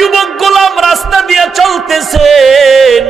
যুবক গোলাম রাস্তা দিয়ে চলতেছেন।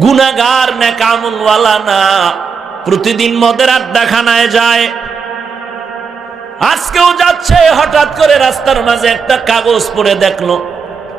গুনাগার না কামনওয়ালা না। প্রতিদিন মদের আড্ডাখানায় যায়। আজকেও যাচ্ছে, হঠাৎ করে রাস্তার মাঝে একটা কাগজ পড়ে দেখল।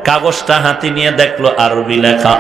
কাগজটা হাতি নিয়ে দেখল আরবি লেখা।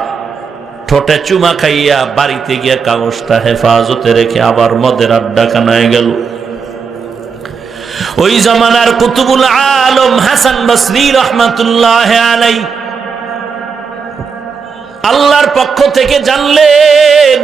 ঠোঁটে চুমা খাইয়া বাড়িতে গিয়ে কাগজটা হেফাজতে রেখে আবার মদের আড্ডাখানায় গেল। ওই জমানার কুতুবুল আলম হাসান বসরি রহমাতুল্লাহ আলাই। আল্লাহর পক্ষ থেকে জানলেন,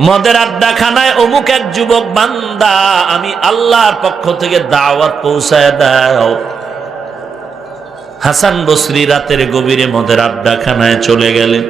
মদের আড্ডাখানায় অমুক এক যুবক বান্দা, আমি আল্লাহর পক্ষ থেকে দাওয়াত পৌঁছায় দাও। হাসান বসরি রাতের গভীরে মদের আড্ডাখানায় চলে গেলেন।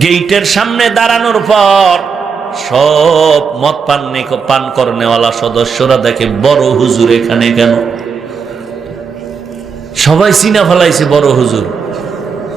গেইটের সামনে দাঁড়ানোর পর সব মদ পান পান করনেওয়ালা সদস্যরা দেখে বড় হুজুর এখানে কেন? সবাই চিনা ফেলাইছে বড় হুজুর।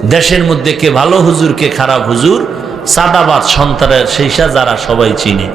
দেশের মধ্যে কে ভালো হুজুর, কে খারাপ হুজুর চাঁদাবাদ সন্ত্রাসের সেইসা যারা সবাই চিনে।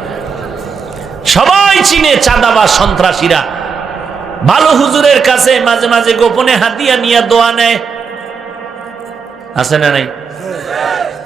সবাই চিনে চাঁদাবাদ সন্ত্রাসীরা। ভালো হুজুরের কাছে মাঝে মাঝে গোপনে হাতিয়া নিয়ে দোয়া নেয়। আছে না নাই?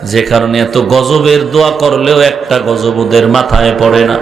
যে কারণে এত গজবের দোয়া করলেও একটা গজব ওদের মাথায় পড়ে না।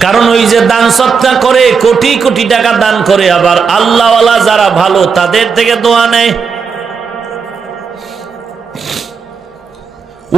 কারণ ওই যে দান সত্তা করে, কোটি কোটি টাকা দান করে, আবার আল্লাহওয়ালা যারা ভালো, তাদের থেকে দোয়া নেয়।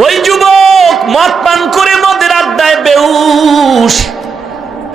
ওই যুবক মদ পান করে মদের আড্ডায় বেউস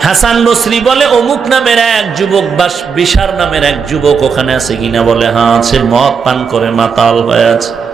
হাসান বসরি বলে, অমুক নামের এক যুবক বা বিশার নামের এক যুবক ওখানে আছে কিনা বলে হ্যাঁ আছে, মদ পান করে মাতাল হয়ে আছে।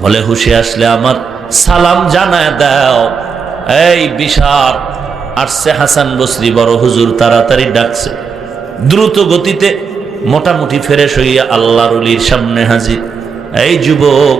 বলে হুশে আসলে আমার, সালাম জানায় দাও। এই বিশার আসছে হাসান বসরি বড় হুজুর তাড়াতাড়ি ডাকছে। দ্রুত গতিতে মোটামুটি ফেরেশ হইয়া আল্লাহর অলির সামনে হাজির। এই যুবক,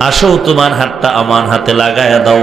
আসো তোমার হাতটা আমার হাতে লাগায়া দাও।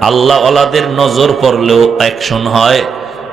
আল্লাহ ওলাদের নজর পড়লেও অ্যাকশন হয়।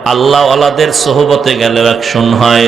আল্লাহ ওলাদের সোহবতে গেলেও অ্যাকশন হয়।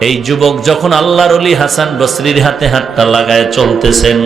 এই যুবক যখন আল্লাহর হাসান বসরির হাতে হাতটা লাগায় চলতেছেন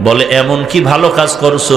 বলে, এমন কি ভালো কাজ করছ?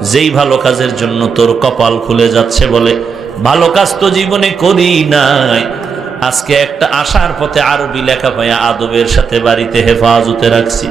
যেই ভালো কাজের জন্য তোর কপাল খুলে যাচ্ছে? বলে, ভালো কাজ তো জীবনে করি নাই। আজকে একটা আসার পথে আরবি লেখা পাইয়া আদবের সাথে বাড়িতে হেফাজতে রাখছি।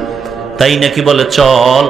তাই নাকি বলে, চল,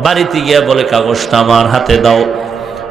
বাড়িতে গিয়া বলে কাগজটা আমার হাতে দাও।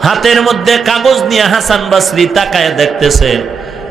হাতের মধ্যে কাগজ নিয়ে হাসান বাসরি তাকায় দেখতেছেন,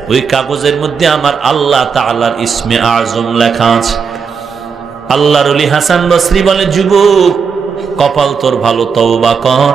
ওই কাগজের মধ্যে আমার আল্লাহ তাআলার ইসমে আজম লেখা আছে। আল্লাহর হাসান বসরি বলে, যুবক কপাল তোর ভালো, তওবা কর।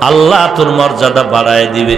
আল্লাহ তোর মর্যাদা বাড়ায় দিবে।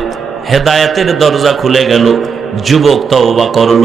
হেদায়েতের দরজা খুলে গেল, যুবক তওবা করল।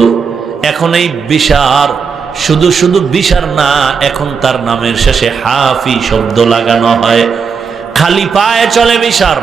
এখন এই বিশার, শুধু শুধু বিশার না, এখন তার নামের শেষে হাফি শব্দ লাগানো হয়। খালি পায়ে চলে বিশার।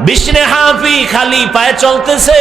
বিষ্ণে হাফি খালি পায়ে চলতেছে।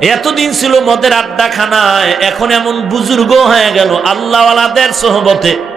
এতদিন ছিল মদের আড্ডা খানায় এখন এমন বুজুর্গ হয়ে গেল আল্লাহওয়ালাদের সহবতে।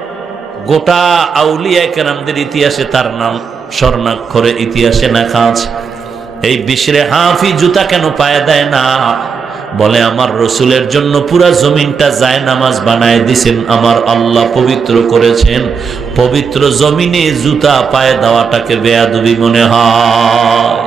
গোটা আউলিয়া কেরামদের ইতিহাসে তার নাম স্বর্ণাক্ষরে ইতিহাসে লেখা আছে। এই বিশ্রে হাফি জুতা কেন পায়ে দেয় না? বলে, আমার রসুলের জন্য পুরা জমিনটা যায় নামাজ বানায় দিছেন, আমার আল্লাহ পবিত্র করেছেন। পবিত্র জমিনে জুতা পায়ে দেওয়াটাকে বেয়াদবি মনে হয়।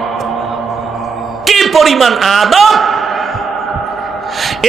কি পরিমাণ আদব!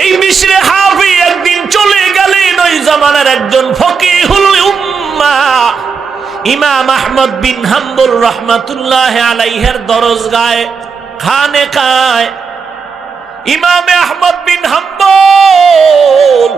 এই মিশ্রে হাফি একদিন চলে গেলেন ওই জামানার একজন ইমাম আহমদ বিন হাম্বুল রহমাতুল্লাহ আলাইহের দরজ গায় খানে ইমাম আহমদ বিন হাম্বল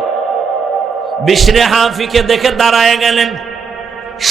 বিশরে হাফিকে দেখে দাঁড়ায় গেলেন।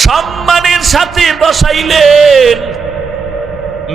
সম্মানের সাথে বসাইলেন।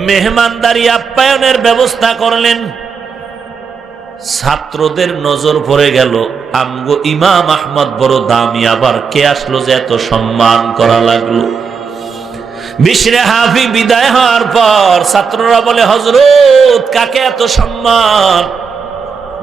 মেহমানদারি আপ্যায়নের ব্যবস্থা করলেন। ছাত্রদের নজর পড়ে গেল, আমগো ইমাম আহমদ বড় দামি, আবার কে আসলো যে এত সম্মান করা লাগল? বিশরে হাফি বিদায় হওয়ার পর ছাত্ররা বলে হজরত কাকে এত সম্মান?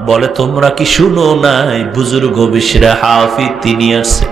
বলে, তোমরা কি শুনো নাই, বুজুর্গ বিশরে হাফি তিনি আছে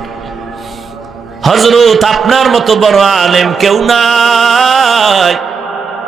হজরত আপনার মতো বড় আলেম কেউ নাই।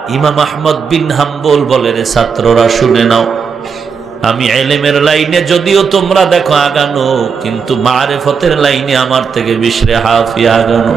ইমাম আহমদ বিন হাম্বল বলে, রে ছাত্ররা, শুনে নাও। আমি এলেমের লাইনে যদিও তোমরা দেখো আগানো কিন্তু মারেফতের লাইনে আমার থেকে বিশরে হাফি আগানো।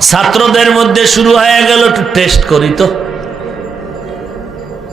ছাত্রদের মধ্যে শুরু হয়ে গেল একটু টেস্ট করি তো।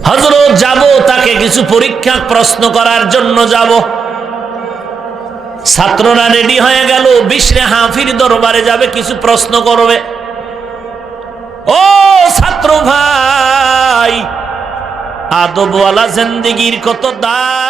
হজরত যাব তাকে কিছু পরীক্ষা প্রশ্ন করার জন্য যাব। ছাত্ররা রেডি হয়ে গেল বিশরে হাফির দরবারে যাবে কিছু প্রশ্ন করবে। আদবওয়ালা জিন্দিগির কত দাম?